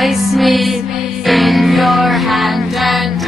place me in your hand and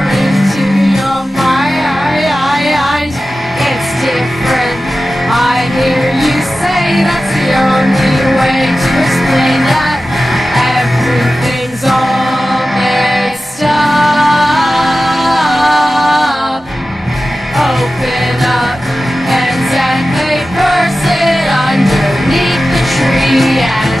open up and gently purse it underneath the tree and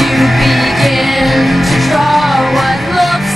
you begin to draw what looks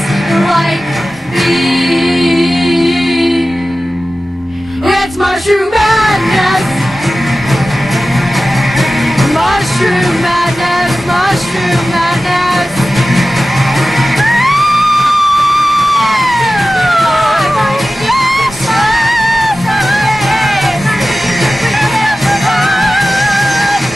like me. It's mushroom madness.